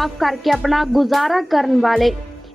ਸਾਫ਼ ਕਰਕੇ ਆਪਣਾ ਗੁਜ਼ਾਰਾ ਕਰਨ ਵਾਲੇ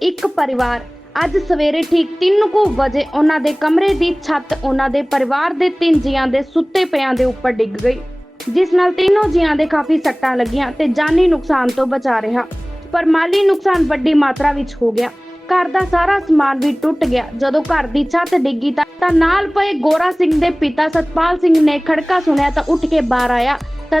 ਇੱਕ ਪਰਿਵਾਰ ਅੱਜ ਸਵੇਰੇ ਠੀਕ 3 ਕੁ ਵਜੇ ਉਹਨਾਂ ਦੇ ਕਮਰੇ ਦੀ ਛੱਤ ਉਹਨਾਂ ਦੇ ਪਰਿਵਾਰ ਦੇ ਤਿੰਨ ਜੀਆਂ ਦੇ ਸੁੱਤੇ ਪਿਆਂ ਦੇ ਉੱਪਰ ਡਿੱਗ ਗਈ, ਜਿਸ ਨਾਲ ਤਿੰਨੋਂ ਜੀਆਂ ਦੇ ਕਾਫੀ ਸੱਟਾਂ ਲੱਗੀਆਂ ਤੇ ਜਾਨੀ ਨੁਕਸਾਨ ਤੋਂ ਬਚਾ ਰਿਹਾ। ਪਰ ਮਾਲੀ ਨੁਕਸਾਨ ਵੱਡੀ ਮਾਤਰਾ ਵਿੱਚ ਹੋ ਗਿਆ। ਘਰ ਦਾ ਸਾਰਾ ਸਮਾਨ ਵੀ ਟੁੱਟ ਗਿਆ। ਜਦੋਂ ਘਰ ਦੀ ਛੱਤ ਡਿੱਗੀ ਤਾਂ ਤਾਂ ਨਾਲ ਪਏ ਗੋਰਾ ਸਿੰਘ ਦੇ ਪਿਤਾ ਸਤਪਾਲ ਸਿੰਘ ਨੇ ਖੜਕਾ ਸੁਣਿਆ ਤਾਂ ਉੱਠ ਕੇ ਬਾਹਰ ਆਇਆ। ਤਾਂ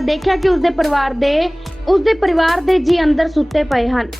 ਦੇਖਿਆ ਕਿ ਉਸਦੇ ਪਰਿਵਾਰ ਦੇ, ਉਸਦੇ ਪਰਿਵਾਰ ਦੇ ਜੀ ਅੰਦਰ ਸੁੱਤੇ ਪਏ ਹਨ।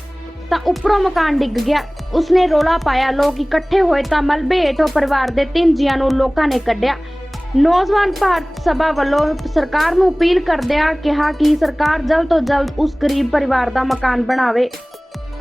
ਤਾਂ ਉੱਪਰੋਂ ਮਕਾਨ ਡਿੱਗ ਗਿਆ। ਉਸਨੇ ਰੋਲਾ ਪਾਇਆ। ਲੋਕ ਇਕੱਠੇ ਹੋਏ ਤਾਂ ਮਲਬੇ ਹੇਠੋਂ ਪਰਿਵਾਰ ਦੇ ਤਿੰਨ ਜੀਆਂ ਨੂੰ ਲੋਕਾਂ ਨੇ ਕੱਢਿਆ। ਨੌਜਵਾਨ ਭਾਰਤ ਸਭਾ ਵੱਲੋਂ ਸਰਕਾਰ ਨੂੰ ਅਪੀਲ ਕਰਦਿਆਂ ਕਿਹਾ ਕਿ ਸਰਕਾਰ ਜਲਦ ਤੋਂ ਜਲਦ ਉਸ ਗਰੀਬ ਪਰਿਵਾਰ ਦਾ ਮਕਾਨ ਬਣਾਵੇ।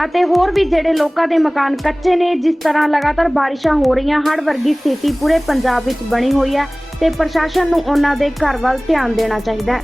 ਅਤੇ ਹੋਰ ਵੀ ਜਿਹੜੇ ਲੋਕਾਂ ਦੇ ਮਕਾਨ ਕੱਚੇ ਨੇ, ਜਿਸ ਤਰ੍ਹਾਂ ਲਗਾਤਾਰ ਬਾਰਿਸ਼ਾਂ ਹੋ ਰਹੀਆਂ ਹੜ ਵਰਗੀ ਸਥਿਤੀ ਪੂਰੇ ਪੰਜਾਬ ਵਿੱਚ ਬਣੀ ਹੋਈ ਹੈ ਤੇ ਪ੍ਰਸ਼ਾਸਨ ਨੂੰ ਉਹਨਾਂ ਦੇ ਘਰ ਵੱਲ ਧਿਆਨ ਦੇਣਾ ਚਾਹੀਦਾ ਹੈ।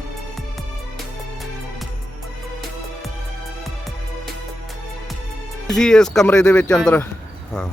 ਤੁਸੀਂ ਇਸ ਕਮਰੇ ਦੇ ਵਿੱਚ ਅੰਦਰ? ਹਾਂ।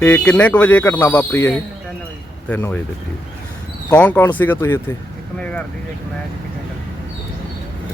ਤੇ ਕਿੰਨੇ ਕੁ ਵਜੇ ਘਟਨਾ ਵਾਪਰੀ ਇਹ? 3 ਵਜੇ। 3 ਵਜੇ ਦੇ ਕਰੀਬ। ਕੌਣ ਕੌਣ ਸੀਗਾ ਤੁਸੀਂ ਇੱਥੇ? ਇੱਕ ਮੇਰੇ ਘਰ ਦੀ ਇੱਕ ਮੈਂ ਜੀ ਕਿਤੇ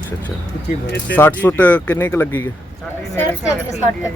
ਅੱਛਾ ਅੱਛਾ। ਉੱਚੀ ਬੋਲ। 60 ਸੁੱਟ ਕਿੰਨੇ ਕੁ ਲੱਗੀ ਹੈ? ਸਾਡੀ ਮੇਰੇ।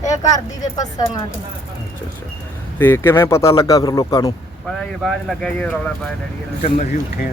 ਇਹ ਘਰ ਦੀ ਦੇ ਪੱਸਾਂ ਤੇ ਅੱਛਾ ਅੱਛਾ। ਤੇ ਕਿਵੇਂ ਪਤਾ ਲੱਗਾ ਫਿਰ ਲੋਕਾਂ ਨੂੰ? ਪਤਾ ਇਹ ਬਾਅਦ 'ਚ ਲੱਗਿਆ ਜੀ ਰੌਲਾ ਪਾਇਆ ਡੈਡੀ ਨੇ ਤੇ ਅਸੀਂ ਉੱਠੇ ਆ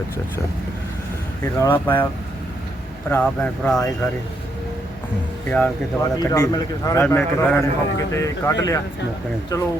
ਅੱਛਾ ਅੱਛਾ। ਫਿਰ ਰੌਲਾ ਪਾਇਆ। ਭਰਾ ਭੈਣ ਭਰਾ ਆਏ ਘਰੇ ਤੇ ਆ ਕੇ ਦਵਾ ਬਾਕੀ ਕੱਢੀ। ਰਲ ਮਿਲ ਕੇ ਸਾਰੇ ਰਲ ਮਿਲ ਕੇ ਸਾਰਿਆਂ ਨੇ ਮੌਕੇ ਤੇ ਕੱਢ ਲਿਆ। ਚਲੋ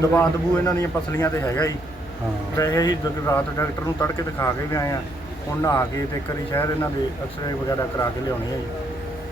ਦਬਾ ਦਬੂ ਇਹਨਾਂ ਦੀਆਂ ਪਸਲੀਆਂ ਤੇ ਹੈਗਾ ਹੀ। ਹਾਂ। ਵੈਸੇ ਹੀ ਦ- ਰਾਤ ਡਾਕਟਰ ਨੂੰ ਤੜਕੇ ਦਿਖਾ ਕੇ ਵੀ ਆਏ ਆ ਹੁਣ ਨਹਾ ਕੇ ਤੇ ਕਰੀ ਸ਼ਾਇਦ ਇਹਨਾਂ ਦੇ ਐਕਸਰੇ ਵਗੈਰਾ ਕਰਾ ਕੇ ਲਿਆਉਣੀ ਹੈ ਜੀ।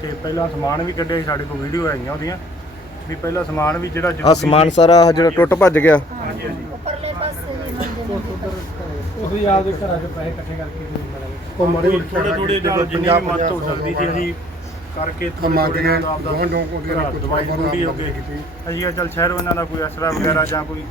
ਤੇ ਪਹਿਲਾਂ ਸਮਾਨ ਵੀ ਕੱਢਿਆ ਸੀ ਸਾਡੇ ਕੋਲ ਵੀਡੀਓ ਆਈਆਂ ਉਹਦੀਆਂ। ਵੀ ਪਹਿਲਾਂ ਸਮਾਨ ਵੀ ਜਿਹੜਾ ਆ ਜ਼ਰੂਰੀ ਸਮਾਨ ਸਾਰਾ ਆਹ ਜਿਹੜਾ ਟੁੱਟ ਭੱਜ ਗਿਆ। ਹਾਂਜੀ ਹਾਂਜੀ। ਉੱਪਰਲੇ ਪਾਸੇ ਵੀ ਇਕੱਠੇ ਕਰਕੇ ਉਹ ਮੜੇ ਥੋੜੇ ਥੋੜੇ ਜਿੰਨੀ ਵੀ ਮਦਦ ਹੋ ਸਕਦੀ ਸੀ ਅਸੀਂ ਕਰਕੇ ਮੰਗ ਕੇ ਚੋਂ ਕੋਈ ਘਰਾਂ ਕੋਈ ਦਵਾਈ ਬੂਟੀ ਹੋ ਗਈ ਕੀਤੀ। ਅਸੀਂ ਕਿਹਾ ਚੱਲ ਸ਼ਹਿਰੋਂ ਇਹਨਾਂ ਦਾ ਕੋਈ ਐਸਰਾ ਵਗੈਰਾ ਜਾਂ ਕੋਈ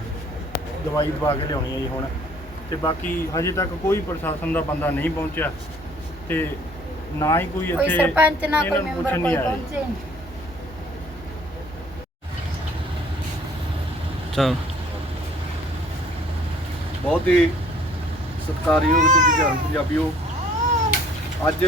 ਦਵਾਈ ਦਵਾ ਕੇ ਲਿਆਉਣੀ ਹੈ ਜੀ ਹੁਣ। ਤੇ ਬਾਕੀ ਹਜੇ ਤੱਕ ਕੋਈ ਪ੍ਰਸ਼ਾਸਨ ਦਾ ਬੰਦਾ ਨਹੀਂ ਪਹੁੰਚਿਆ ਤੇ ਨਾ ਹੀ ਕੋਈ ਕੋਈ ਇੱਥੇ ਸਰਪੰਚ ਨਾ ਕੋਈ ਮੈਂਬਰ ਕੋਈ ਪਹੁੰਚੇ ਬਹੁਤ ਹੀ ਸਤਿਕਾਰਯੋਗ ਤੇ ਜੁਝਾਰੂ ਪੰਜਾਬੀਓ ਅੱਜ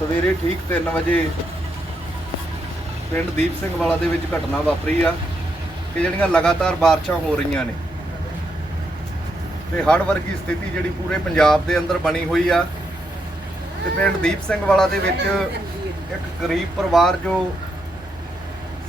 ਸਵੇਰੇ ਠੀਕ 3 ਵਜੇ ਪਿੰਡ ਦੀਪ ਸਿੰਘ ਵਾਲਾ ਦੇ ਵਿੱਚ ਘਟਨਾ ਵਾਪਰੀ ਆ ਕਿ ਜਿਹੜੀਆਂ ਲਗਾਤਾਰ ਬਾਰਿਸ਼ਾਂ ਹੋ ਰਹੀਆਂ ਨੇ। ਤੇ ਹੜ੍ਹ ਵਰਗੀ ਸਥਿਤੀ ਜਿਹੜੀ ਪੂਰੇ ਪੰਜਾਬ ਦੇ ਅੰਦਰ ਬਣੀ ਹੋਈ ਆ। ਤੇ ਪਿੰਡ ਦੀਪ ਸਿੰਘ ਵਾਲਾ ਦੇ ਵਿੱਚ ਇੱਕ ਗਰੀਬ ਪਰਿਵਾਰ ਜੋ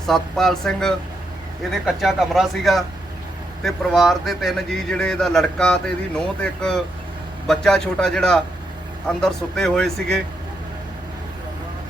ਸਤਪਾਲ ਸਿੰਘ, ਇਹਦੇ ਕੱਚਾ ਕਮਰਾ ਸੀਗਾ। ਤੇ ਪਰਿਵਾਰ ਦੇ ਤਿੰਨ ਜੀ ਜਿਹੜੇ ਇਹਦਾ ਲੜਕਾ ਤੇ ਇਹਦੀ ਨੂੰਹ ਤੇ ਇੱਕ ਬੱਚਾ ਛੋਟਾ ਜਿਹੜਾ ਅੰਦਰ ਸੁੱਤੇ ਹੋਏ ਸੀਗੇ।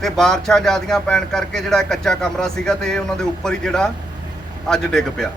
ਤੇ ਬਾਰਿਸ਼ਾਂ ਜ਼ਿਆਦੀਆਂ ਪੈਣ ਕਰਕੇ ਜਿਹੜਾ ਕੱਚਾ ਕਮਰਾ ਸੀਗਾ ਤੇ ਉਹਨਾਂ ਦੇ ਉੱਪਰ ਹੀ ਜਿਹੜਾ ਅੱਜ ਡਿੱਗ ਪਿਆ।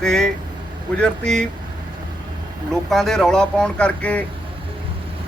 ਤੇ ਕੁਦਰਤੀ ਲੋਕਾਂ ਦੇ ਰੌਲਾ ਪਾਉਣ ਕਰਕੇ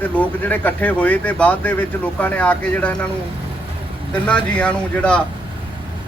ਤੇ ਲੋਕ ਜਿਹੜੇ ਇਕੱਠੇ ਹੋਏ ਤੇ ਬਾਅਦ ਦੇ ਵਿੱਚ ਲੋਕਾਂ ਨੇ ਆ ਕੇ ਜਿਹੜਾ ਇਹਨਾਂ ਨੂੰ ਤਿੰਨਾਂ ਜੀਆਂ ਨੂੰ ਜਿਹੜਾ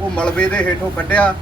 ਉਹ ਮਲਬੇ ਦੇ ਹੇਠੋਂ ਕੱਢਿਆ।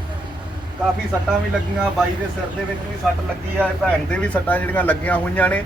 ਕਾਫੀ ਸੱਟਾਂ ਵੀ ਲੱਗੀਆਂ, ਬਾਈ ਦੇ ਸਿਰ ਦੇ ਵਿੱਚ ਵੀ ਸੱਟ ਲੱਗੀ ਆ, ਭੈਣ ਦੇ ਵੀ ਸੱਟਾਂ ਜਿਹੜੀਆਂ ਲੱਗੀਆਂ ਹੋਈਆਂ ਨੇ।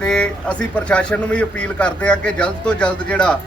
ਤੇ ਅਸੀਂ ਪ੍ਰਸ਼ਾਸਨ ਨੂੰ ਵੀ ਅਪੀਲ ਕਰਦੇ ਹਾਂ ਕਿ ਜਲਦ ਤੋਂ ਜਲਦ ਜਿਹੜਾ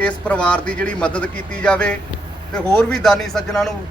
ਇਸ ਪਰਿਵਾਰ ਦੀ ਜਿਹੜੀ ਮਦਦ ਕੀਤੀ ਜਾਵੇ ਤੇ ਹੋਰ ਵੀ ਦਾਨੀ ਸੱਜਣਾ ਨੂੰ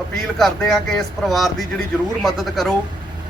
ਅਪੀਲ ਕਰਦੇ ਹਾਂ ਕਿ ਇਸ ਪਰਿਵਾਰ ਦੀ ਜਿਹੜੀ ਜ਼ਰੂਰ ਮਦਦ ਕਰੋ,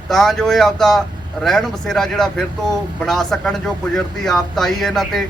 ਤਾਂ ਜੋ ਇਹ ਆਪਦਾ ਰਹਿਣ ਬਸੇਰਾ ਜਿਹੜਾ ਫਿਰ ਤੋਂ ਬਣਾ ਸਕਣ ਜੋ ਕੁਦਰਤੀ ਆਫਤ ਆਈ ਹੈ ਇਹਨਾਂ ਤੇ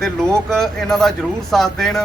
ਤੇ ਲੋਕ ਇਹਨਾਂ ਦਾ ਜ਼ਰੂਰ ਸਾਥ ਦੇਣ।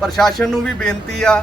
ਪ੍ਰਸ਼ਾਸਨ ਨੂੰ ਵੀ ਬੇਨਤੀ ਆ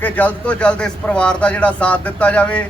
ਕਿ ਜਲਦ ਤੋਂ ਜਲਦ ਇਸ ਪਰਿਵਾਰ ਦਾ ਜਿਹੜਾ ਸਾਥ ਦਿੱਤਾ ਜਾਵੇ,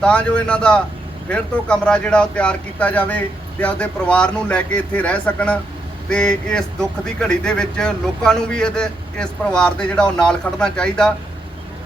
ਤਾਂ ਜੋ ਇਹਨਾਂ ਦਾ ਫਿਰ ਤੋਂ ਕਮਰਾ ਜਿਹੜਾ ਉਹ ਤਿਆਰ ਕੀਤਾ ਜਾਵੇ ਤੇ ਆਪਦੇ ਪਰਿਵਾਰ ਨੂੰ ਲੈ ਕੇ ਇੱਥੇ ਰਹਿ ਸਕਣ। ਤੇ ਇਸ ਦੁੱਖ ਦੀ ਘੜੀ ਦੇ ਵਿੱਚ ਲੋਕਾਂ ਨੂੰ ਵੀ ਇਹਦੇ ਇਸ ਪਰਿਵਾਰ ਦੇ ਜਿਹੜਾ ਉਹ ਨਾਲ ਖੜਨਾ ਚਾਹੀਦਾ।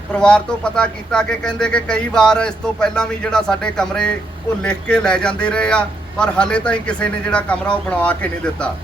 ਪਰਿਵਾਰ ਤੋਂ ਪਤਾ ਕੀਤਾ ਕਿ ਕਹਿੰਦੇ ਕਿ ਕਈ ਵਾਰ ਇਸ ਤੋਂ ਪਹਿਲਾਂ ਵੀ ਜਿਹੜਾ ਸਾਡੇ ਕਮਰੇ ਉਹ ਲਿਖ ਕੇ ਲੈ ਜਾਂਦੇ ਰਹੇ ਆ, ਪਰ ਹਾਲੇ ਤਾਈਂ ਕਿਸੇ ਨੇ ਜਿਹੜਾ ਕਮਰਾ ਉਹ ਬਣਵਾ ਕੇ ਨਹੀਂ ਦਿੱਤਾ।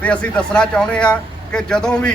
ਤੇ ਅਸੀਂ ਦੱਸਣਾ ਚਾਹੁੰਦੇ ਆ ਕਿ ਜਦੋਂ ਵੀ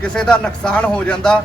ਕਿਸੇ ਦਾ ਨੁਕਸਾਨ ਹੋ ਜਾਂਦਾ,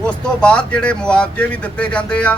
ਉਸ ਤੋਂ ਬਾਅਦ ਜਿਹੜੇ ਮੁਆਵਜ਼ੇ ਵੀ ਦਿੱਤੇ ਜਾਂਦੇ ਆ,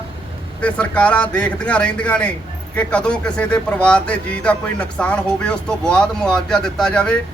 ਤੇ ਸਰਕਾਰਾਂ ਦੇਖਦੀਆਂ ਰਹਿੰਦੀਆਂ ਨੇ ਕਿ ਕਦੋਂ ਕਿਸੇ ਦੇ ਪਰਿਵਾਰ ਦੇ ਜੀ ਦਾ ਕੋਈ ਨੁਕਸਾਨ ਹੋਵੇ, ਉਸ ਤੋਂ ਬਾਅਦ ਮੁਆਵਜ਼ਾ ਦਿੱਤਾ ਜਾਵੇ।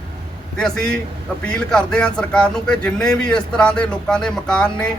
ਤੇ ਅਸੀਂ ਅਪੀਲ ਕਰਦੇ ਹਾਂ ਸਰਕਾਰ ਨੂੰ ਕਿ ਜਿੰਨੇ ਵੀ ਇਸ ਤਰ੍ਹਾਂ ਦੇ ਲੋਕਾਂ ਦੇ ਮਕਾਨ ਨੇ,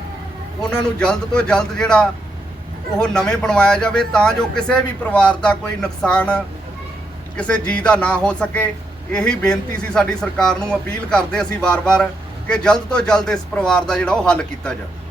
ਉਹਨਾਂ ਨੂੰ ਜਲਦ ਤੋਂ ਜਲਦ ਜਿਹੜਾ ਉਹ ਨਵੇਂ ਬਣਵਾਇਆ ਜਾਵੇ, ਤਾਂ ਜੋ ਕਿਸੇ ਵੀ ਪਰਿਵਾਰ ਦਾ ਕੋਈ ਨੁਕਸਾਨ ਕਿਸੇ ਜੀ ਦਾ ਨਾ ਹੋ ਸਕੇ। ਇਹੀ ਬੇਨਤੀ ਸੀ ਸਾਡੀ ਸਰਕਾਰ ਨੂੰ, ਅਪੀਲ ਕਰਦੇ ਅਸੀਂ ਵਾਰ-ਵਾਰ ਕਿ ਜਲਦ ਤੋਂ ਜਲਦ ਇਸ ਪਰਿਵਾਰ ਦਾ ਜਿਹੜਾ ਉਹ ਹੱਲ ਕੀਤਾ ਜਾਵੇ।